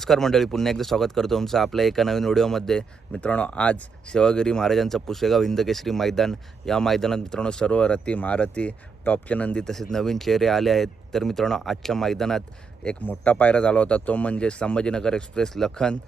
नमस्कार मंडळी पुन्हा एकदा स्वागत करतो तुमचं आपल्या एका नवीन व्हिडिओमध्ये. मित्रांनो आज सेवागिरी महाराजांचं पुसेगाव हिंदकेसरी मैदान. या मैदानात मित्रांनो सर्व रथी महारथी टॉपचे नंदी तसेच नवीन चेहरे आले आहेत. तर मित्रांनो आजच्या मैदानात एक मोठा पायरा झाला होता. तो म्हणजे संभाजीनगर एक्सप्रेस लखन.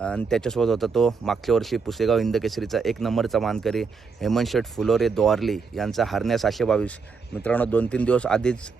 आणि त्याच्यासोबत होता तो मागच्या वर्षी पुसेगाव हिंदकेसरीचा एक नंबरचा मानकरी हेमंत शेठ फुलोरे द्वारली यांचा हरण्या सहाशे बावीस मित्रांनो दोन तीन दिवस आधीच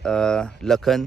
लखन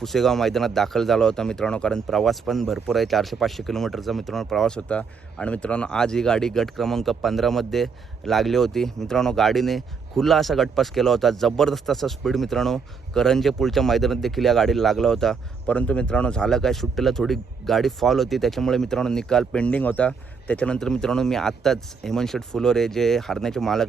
पुसेगाव मैदानात दाखल झाला होता मित्रांनो कारण प्रवास पण भरपूर आहे. चारशे पाचशे किलोमीटरचा मित्रांनो प्रवास होता. आणि मित्रांनो आज ही गाडी गट क्रमांक पंधरामध्ये लागली होती. मित्रांनो गाडीने खुला असा गटपास केला होता. जबरदस्त असा स्पीड मित्रांनो करंजे पुलच्या मैदानात देखील या गाडीला लागला होता. परंतु मित्रांनो झालं काय? सुट्टीला थोडी गाडी फॉल होती. त्याच्यामुळे मित्रांनो निकाल पेंडिंग होता. त्याच्यानंतर मित्रांनो मी आत्ताच हेमंत शेठ फुलोरे जे हरण्याचे मालक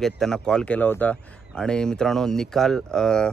आहेत त्यांना कॉल केला होता. आणि मित्रांनो निकाल आ...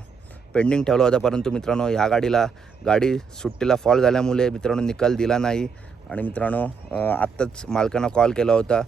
पेंडिंग ठेवला होता. परंतु मित्रांनो ह्या गाडीला गाडी सुट्टीला फॉल झाल्यामुळे मित्रांनो निकाल दिला नाही. आणि मित्रांनो आत्ताच मालकांना कॉल केला होता.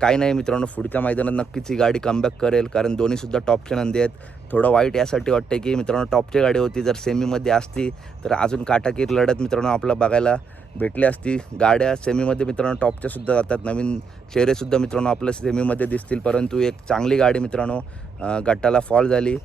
काही नाही मित्रांनो पुढच्या मैदानात नक्कीच ही गाडी कमबॅक करेल. कारण दोन्हीसुद्धा टॉपचे नंदी आहेत. थोडं वाईट यासाठी वाटते की मित्रांनो टॉपची गाडी होती. जर सेमीमध्ये असती तर अजून काटाकीर लढत मित्रांनो आपला बघायला भेटली असती. गाड्या सेमीमध्ये मित्रांनो टॉपच्यासुद्धा जातात. नवीन चेहरेसुद्धा मित्रांनो आपल्या सेमीमध्ये दिसतील. परंतु एक चांगली गाडी मित्रांनो गट्टाला गटाला फॉल झाली.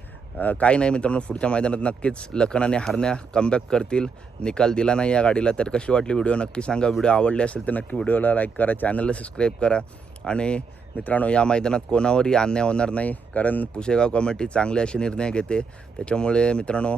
काही नाही मित्रांनो पुढच्या मैदानात नक्कीच लखनाने हारण्या हरण्या कमबॅक करतील. निकाल दिला नाही या गाडीला तर कशी वाटली व्हिडिओ नक्की सांगा. व्हिडिओ आवडले असेल तर नक्की व्हिडिओला लाईक करा चॅनलला सबस्क्राईब करा. आणि मित्रांनो या मैदानात कोणावरही अन्याय होणार नाही कारण पुसेगाव कमिटी चांगले असे निर्णय घेते. त्याच्यामुळे मित्रांनो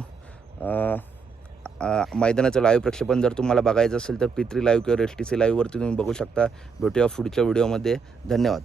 मैदानाचं लाईव्ह प्रक्षेपण जर तुम्हाला बघायचं असेल तर पित्री लाईव्ह किंवा एस टी सी लाईव्हवरती तुम्ही बघू शकता. भेटूया पुढच्या व्हिडिओमध्ये धन्यवाद.